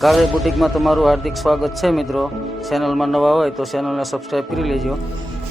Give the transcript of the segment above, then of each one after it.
કાવ્ય બુટિકમાં તમારું હાર્દિક સ્વાગત છે મિત્રો. ચેનલમાં નવા હોય તો ચેનલને સબસ્ક્રાઈબ કરી લેજો.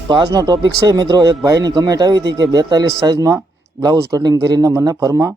તો આજનો ટોપિક છે મિત્રો, એક ભાઈની કમેન્ટ આવી હતી કે બેતાલીસ સાઇઝમાં બ્લાઉઝ કટિંગ કરીને મને ફરમાં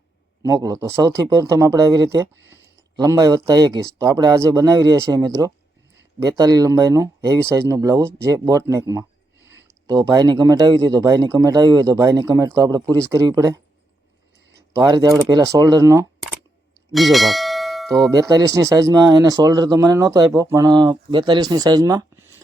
મોકલો. તો સૌથી પ્રથમ આપણે આવી રીતે લંબાઈ વધતા એક ઇંચ. તો આપણે આજે બનાવી રહ્યા છીએ મિત્રો, બેતાલીસ લંબાઈનું હેવી સાઇઝનું બ્લાઉઝ જે બોટ નેકમાં તો ભાઈની કમેન્ટ આવી હતી, તો ભાઈની કમેન્ટ આવી હોય તો ભાઈની કમેન્ટ તો આપણે પૂરી જ કરવી પડે. તો આ રીતે આપણે પહેલાં શોલ્ડરનો બીજો ભાગ તો બેતાલીસની સાઇઝમાં એને શોલ્ડર તો મને નહોતો આપ્યો, પણ બેતાલીસની સાઇઝમાં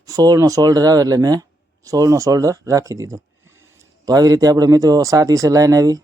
સોળનો શોલ્ડર આવે એટલે મેં સોળનો શોલ્ડર રાખી દીધો. તો આવી રીતે આપણે મિત્રો સાત ઇંચે લાઈન આવી,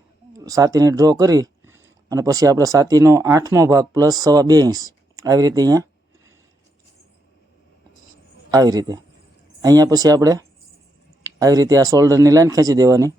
સાતીની ડ્રો કરી અને પછી આપણે સાતીનો આઠમો ભાગ પ્લસ સવા બે ઇંચ આવી રીતે અહીંયા આવી રીતે. અહીંયા પછી આપણે આવી રીતે આ શોલ્ડરની લાઈન ખેંચી દેવાની.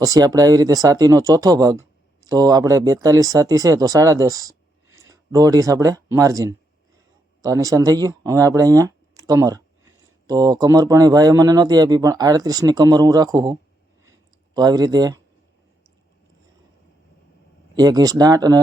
પછી આપણે આવી રીતે સાતીનો ચોથો ભાગ, તો આપણે બેતાલીસ સાતી છે તો સાડા દસ દોઢ આપણે માર્જિન તો આ નિશાન થઈ ગયું. હવે આપણે અહીંયા કમર. તો કમર પણ એ ભાઈએ મને નહોતી આપી, પણ આડત્રીસની કમર હું રાખું છું. તો આવી રીતે એક ઇંચ દાંટ અને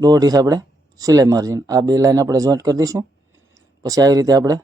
દોઢ ઇંચ આપણે સિલાઈ માર્જિન આ બે લાઈન આપણે જોઈન્ટ કરી દઈશું. પછી આવી રીતે આપણે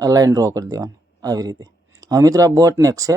આ લાઈન ડ્રો કરી દેવાની. આવી રીતે. હવે મિત્રો આ બોટનેક છે.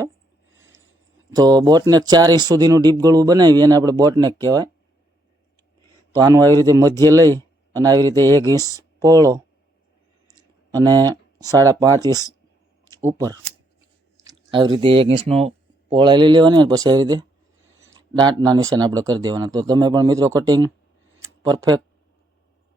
તો બોટનેક ચાર ઇંચ સુધીનું ડીપ ગળું બનાવી એને આપણે બોટનેક કહેવાય. તો આનું આવી રીતે મધ્ય લઈ અને આવી રીતે એક ઇંચ પહોળો અને સાડા પાંચ ઇંચ ઉપર આવી રીતે એક ઇંચનું પહોળાઈ લઈ લેવાની અને પછી આવી રીતે દાંતના નિશાન આપણે કરી દેવાના. તો તમે પણ મિત્રો કટિંગ પરફેક્ટ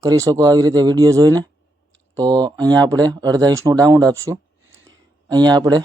કરી શકો આવી રીતે વીડિયો જોઈને. તો અહીંયા આપણે અડધા ઇંચનું ડાઉન્ડ આપશું. અહીંયા આપણે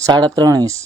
સાડા ત્રણ ઇંચ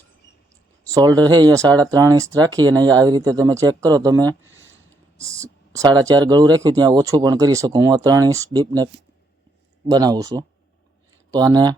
શોલ્ડર છે, અહીંયા સાડા ત્રણ ઇંચ રાખી અને અહીંયા આવી રીતે તમે ચેક કરો, તમે સાડા ચાર ગળું રાખ્યું, ત્યાં ઓછું પણ કરી શકું. હું ત્રણ ઇંચ ડીપને બનાવું છું. તો આને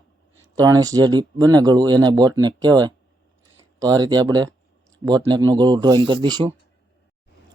ત્રણ ઇંચ જે ડીપ બને ગળું, એને બોટનેક કહેવાય. તો આ રીતે આપણે બોટનેકનું ગળું ડ્રોઈંગ કરી દઈશું.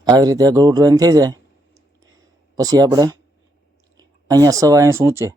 આવી રીતે ગળું ડ્રોઈંગ થઈ જાય. પછી આપણે અહીંયા સવા ઇંચ ઊંચે.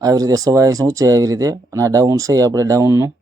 આવી રીતે સવા ઇંચ ઊંચે આવી રીતે, અને આ ડાઉન છે આપણે ડાઉનનું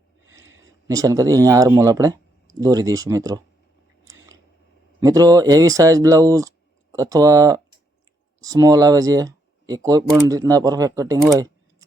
નિશાન કરી, અહીંયા આર્મોલ આપણે દોરી દઈશું મિત્રો. મિત્રો, એવી સાઇઝ બ્લાઉઝ અથવા સ્મોલ આવે છે એ કોઈ પણ રીતના પરફેક્ટ કટિંગ હોય,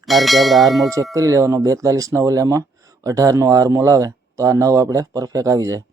આ રીતે આપણે આર્મોલ ચેક કરી લેવાનો. બેતાલીસના ઓલામાં અઢારનો આર્મોલ આવે, તો આ નવ આપણે પરફેક્ટ આવી જાય.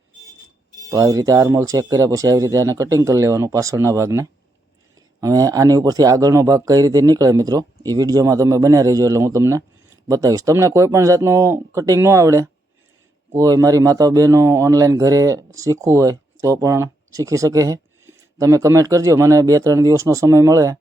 તો આવી રીતે આર્મોલ ચેક કર્યા પછી આવી રીતે આને કટિંગ કરી લેવાનું પાછળના ભાગને. હવે આની ઉપરથી આગળનો ભાગ કઈ રીતે નીકળે મિત્રો, એ વિડીયોમાં તમે બન્યા રહેજો એટલે હું તમને બતાવીશ. તમને કોઈ પણ જાતનું કટિંગ ન આવડે, કોઈ મારી માતા બહેનો ઓનલાઈન ઘરે શીખવું હોય તો પણ શીખી શકે છે. તમે કમેન્ટ કરજો, મને બે, ત્રણ દિવસનો સમય મળે.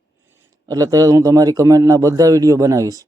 એટલે તો હું તમારી કમેન્ટના બધા વીડિયો બનાવીશ.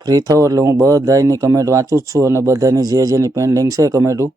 ફ્રી થયો એટલે હું બધાની કમેન્ટ વાંચું જ છું અને બધાની જે જેની પેન્ડિંગ છે કમેન્ટું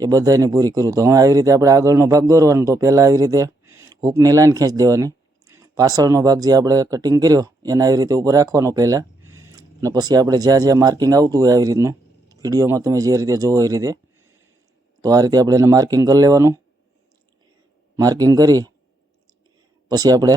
એ બધાની પૂરી કરું. તો હવે આવી રીતે આપણે આગળનો ભાગ દોરવાનો. તો પહેલાં આવી રીતે હૂકની લાઈન ખેંચી દેવાની. પાછળનો ભાગ જે આપણે કટિંગ કર્યો, એને આવી રીતે ઉપર રાખવાનો પહેલાં. અને પછી આપણે જ્યાં જ્યાં માર્કિંગ આવતું હોય આવી રીતનું વિડીયોમાં તમે જે રીતે જોવો એ રીતે. તો આ રીતે આપણે એને માર્કિંગ કરી લેવાનું. માર્કિંગ કરી, પછી આપણે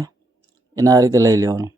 એને આ રીતે લઈ લેવાનું.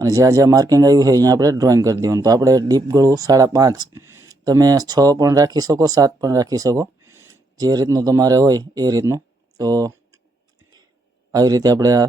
અને જ્યાં જ્યાં માર્કિંગ આવ્યું છે અહીંયા આપણે ડ્રોઈંગ કરી દેવાનું. તો આપણે ડીપ ગળું સાડા પાંચ, તમે છ પણ રાખી શકો, સાત પણ રાખી શકો. જે રીતનું તમારે હોય એ રીતનું. તો આવી રીતે આપણે આ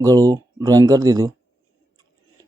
ગળું ડ્રોઈંગ કરી દીધું.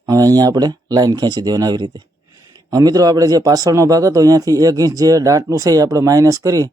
હવે અહીંયા આપણે લાઈન ખેંચી દેવાની આવી રીતે. હવે મિત્રો, આપણે જે પાછળનો ભાગ હતો, અહીંયાથી એક ઇંચ જે દાંતનું છે એ આપણે માઇનસ કરી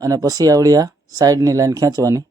અને પછી આવડી આ સાઈડની લાઈન ખેંચવાની.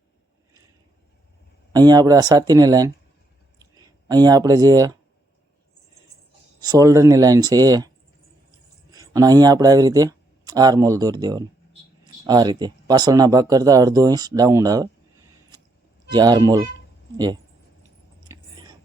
અહીંયા આપણે આ સાતીની લાઈન, અહીંયા આપણે જે શોલ્ડરની લાઈન છે એ, અને અહીંયા આપણે આવી રીતે આર્મોલ દોરી દેવાનું. આ રીતે. પાછળના ભાગ કરતાં અડધો ઇંચ ડાઉન આવે, જે આર્મોલ એ.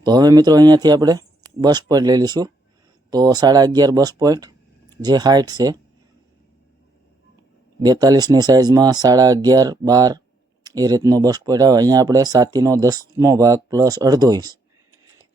તો હવે મિત્રો અહીંયાથી આપણે બસ પોઈન્ટ લઈ લઈશું. તો સાડા અગિયાર બસ પોઈન્ટ જે હાઇટ છે બેતાલીસની સાઇઝમાં સાડા અગિયાર, બાર એ રીતનો બસ પોઈન્ટ આવે અહીંયા આપણે સાતીનો દસમો ભાગ પ્લસ અડધો ઇંચ.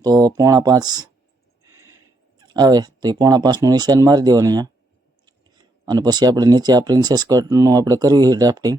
તો પોણા પાંચ આવે, તો એ પોણા પાંચનું નિશાન મારી દેવાનું અહીંયા. અને પછી આપણે નીચે આ પ્રિન્સેસ કટનું આપણે કરવી છે ડ્રાફ્ટિંગ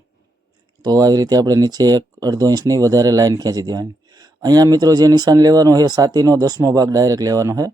તો આવી રીતે આપણે નીચે એક અડધો ઇંચની વધારે લાઈન ખેંચી દેવાની. અહીંયા મિત્રો જે નિશાન લેવાનું છે, સાતીનો દસમો ભાગ ડાયરેક્ટ લેવાનો છે.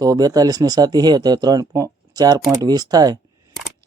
તો બેતાલીસની સાતી છે, તો ત્રણ ચાર પોઈન્ટ વીસ થાય.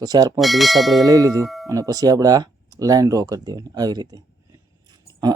તો ચાર પોઈન્ટ વીસ આપણે લઈ લીધું અને પછી આપણે આ લાઈન ડ્રો કરી દેવાની આવી રીતે.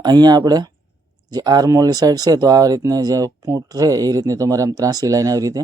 અહીંયા આપણે જે આર્મોલની સાઈડ છે તો આ રીતની જે ફૂટ છે એ રીતની તમારે આમ ત્રાસી લાઈન આવી રીતે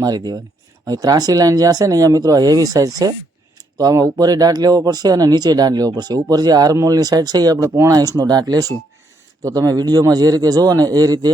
મારી દેવાની. હવે ત્રાસી લાઈન જ્યાં છે ને અહીંયા મિત્રો હેવી સાઈઝ છે, તો આમાં ઉપર દાંત લેવો પડશે અને નીચે દાંત લેવો પડશે. ઉપર જે આર્મોલની સાઈડ છે એ આપણે પોણા ઇંચનો દાંત લેશું. તો તમે વિડીયોમાં જે રીતે જુઓ ને એ રીતે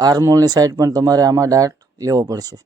આર્મોલની સાઈડ પણ તમારે આમાં દાંત લેવો પડશે.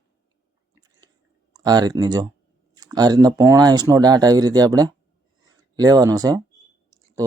આ રીતની જો. આ રીતના પોણા ઇંચનો દાંટ આવી રીતે આપણે લેવાનો છે. તો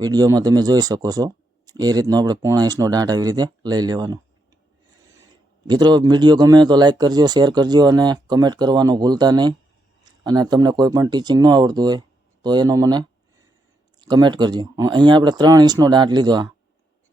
વિડીયોમાં તમે જોઈ શકો છો, એ રીતનો આપણે પોણા ઇંચનો દાંટ આવી રીતે લઈ લેવાનો. મિત્રો, વીડિયો ગમે તો લાઈક કરજો, શેર કરજો અને કમેન્ટ કરવાનું ભૂલતા નહીં. અને તમને કોઈ પણ ટીચિંગ ન આવડતું હોય, તો એનો મને કમેન્ટ કરજો. અહીંયા આપણે ત્રણ ઇંચનો દાંટ લીધો આ.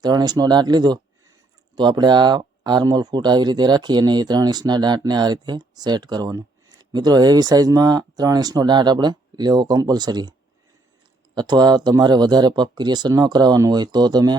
ત્રણ ઇંચનો દાંટ લીધો, તો આપણે આ આર્મોલ ફૂટ આવી રીતે રાખી અને એ ત્રણ ઇંચના દાંટને આ રીતે સેટ કરવાનું. મિત્રો હેવી સાઇઝમાં ત્રણ ઇંચનો દાંટ આપણે લેવો કમ્પલસરી અથવા તમારે વધારે પફ ક્રિએશન ન કરાવવાનું હોય તો તમે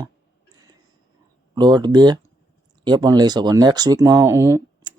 દોઢ, બે એ પણ લઈ શકો. નેક્સ્ટ વીકમાં હું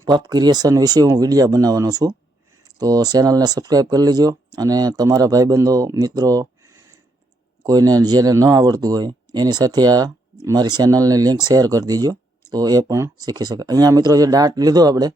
પફ ક્રિએશન વિશે હું વિડીયા બનાવવાનો છું. તો ચેનલને સબસ્ક્રાઈબ કરી લેજો. અને તમારા ભાઈબંધો, મિત્રો, કોઈને જેને ન આવડતું હોય, એની સાથે આ મારી ચેનલની લિંક શેર કરી દેજો. તો એ પણ શીખી શકે અહીંયા મિત્રો, જે દાંત લીધો આપણે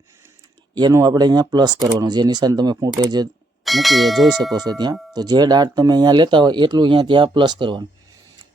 એનું આપણે અહીંયા પ્લસ કરવાનું. જે નિશાન તમે ફૂટે જે મૂકી એ જોઈ શકો છો ત્યાં. તો જે ડાટ તમે અહીંયા લેતા હોય એટલું અહીંયા ત્યાં પ્લસ કરવાનું.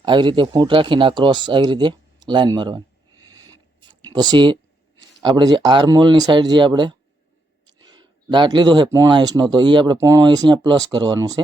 આવી રીતે ફૂટ રાખીને આ ક્રોસ આવી રીતે લાઈન મારવાની. પછી આપણે જે આર્મોલની સાઈડ જે આપણે ડાટ લીધો છે પોણા ઇંચનો તો એ આપણે પોણો ઇંચ અહીંયા પ્લસ કરવાનું છે.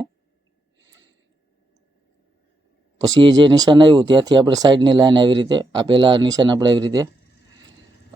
પછી એ જે નિશાન આવ્યું ત્યાંથી આપણે સાઈડની લાઈન આવી રીતે, આ પહેલાં નિશાન આપણે આવી રીતે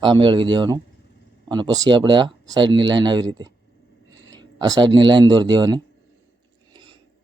આ મેળવી દેવાનું. અને પછી આપણે આ સાઈડની લાઈન આવી રીતે. આ સાઈડની લાઈન દોરી દેવાની.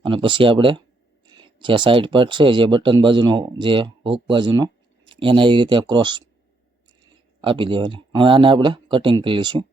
અને પછી આપણે જે આ સાઈડ પાર્ટ છે, જે બટન બાજુનો, જે હુક બાજુનો, એના એ રીતે ક્રોસ આપી દેવાની. હવે આને આપણે કટિંગ કરી લઈશું.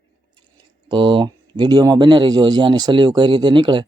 તો વિડીયોમાં બને રહીજો. હજી આની સલીવ કઈ રીતે નીકળે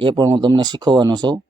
એ પણ હું તમને શીખવવાનો છું.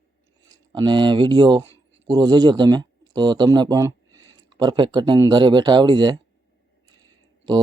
અને વીડિયો પૂરો જોજો તમે, તો તમને પણ પરફેક્ટ કટિંગ ઘરે બેઠા આવડી જાય. તો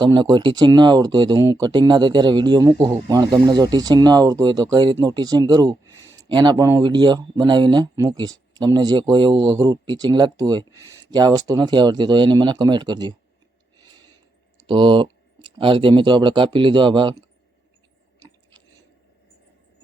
તમને કોઈ ટીચિંગ ન આવડતું હોય તો હું કટિંગના તો અત્યારે વીડિયો મૂકું છું, પણ તમને જો ટીચિંગ ન આવડતું હોય તો કઈ રીતનું ટીચિંગ કરવું એના પણ હું વીડિયો બનાવીને મૂકીશ. તમને જે કોઈ એવું અઘરું ટીચિંગ લાગતું હોય કે આ વસ્તુ નથી આવડતી, તો એની મને કમેન્ટ કરજો. તો આ રીતે મિત્રો આપણે કાપી લીધો આ ભાગ.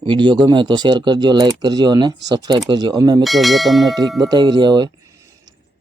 વીડિયો ગમે તો શેર કરજો લાઇક કરજો અને સબસ્ક્રાઈબ કરજો. અમે મિત્રો જે તમને ટ્રીક બતાવી રહ્યા હોય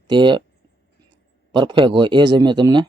તે પરફેક્ટ હોય, એ જ અમે તમને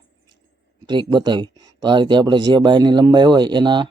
ટ્રીક બતાવી. તો આ રીતે આપણે જે બાયની લંબાઈ હોય એના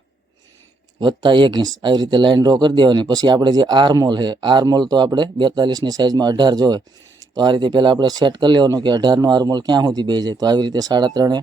વત્તા એક ઇંચ આવી રીતે લાઈન ડ્રો કરી દેવાની. પછી આપણે જે આર્મોલ છે આર્મોલ તો આપણે બેતાલીસની સાઇઝમાં અઢાર જોઈએ તો આ રીતે પહેલાં આપણે સેટ કરી લેવાનું કે અઢારનો આર્મોલ ક્યાં સુધી બે જાય. તો આવી રીતે સાડા ત્રણે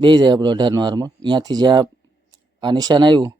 બે જાય આપણો અઢારનો આર્મોલ અહીંયાથી જ્યાં આ નિશાન આવ્યું,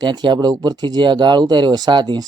ત્યાંથી આપણે ઉપરથી જે આ ગાળ ઉતાર્યો હોય સાત ઇંચ,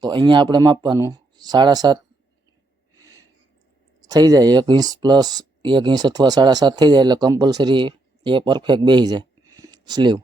તો અહીંયા આપણે માપવાનું સાડા સાત થઈ જાય. એક ઇંચ પ્લસ એક ઇંચ અથવા સાડા સાત થઈ જાય એટલે કમ્પલસરી એ પરફેક્ટ બેસી જાય સ્લીવ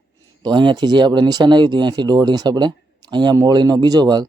તો અહીંયાથી જે આપણે નિશાન આવ્યું હતું, અહીંયાથી દોઢ ઇંચ આપણે અહીંયા મોળીનો બીજો ભાગ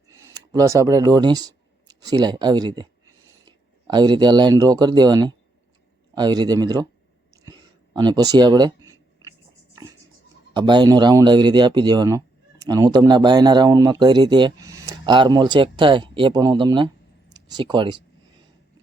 પ્લસ આપણે દોઢ ઇંચ સિલાઈ, આવી રીતે. આવી રીતે આ લાઈન ડ્રો કરી દેવાની. આવી રીતે મિત્રો. અને પછી આપણે આ બાયનો રાઉન્ડ આવી રીતે આપી દેવાનો. અને હું તમને આ બાયના રાઉન્ડમાં કઈ રીતે આર્મોલ ચેક થાય એ પણ હું તમને શીખવાડીશ.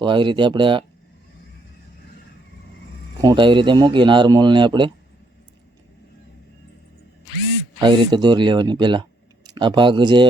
તો આવી રીતે આપણે આ ફૂંટ આવી રીતે મૂકીને આરમોલને આપણે આવી રીતે દોરી લેવાની પહેલાં. આ ભાગ જે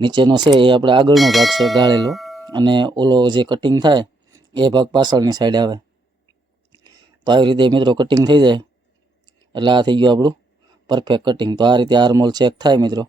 નીચેનો છે એ આપણે આગળનો ભાગ છે ગાળેલો. અને ઓલો જે કટિંગ થાય, એ ભાગ પાછળની સાઈડ આવે. તો આવી રીતે મિત્રો કટિંગ થઈ જાય. એટલે આ થઈ ગયું આપણું પરફેક્ટ કટિંગ તો આ રીતે આર્મોલ ચેક થાય મિત્રો.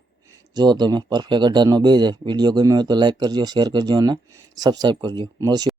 જુઓ તમે પરફેક્ટ અઢારનો બે જાય વીડિયો ગમ્યો હોય તો લાઇક કરજો શેર કરજો અને સબસ્ક્રાઈબ કરજો. મળશું.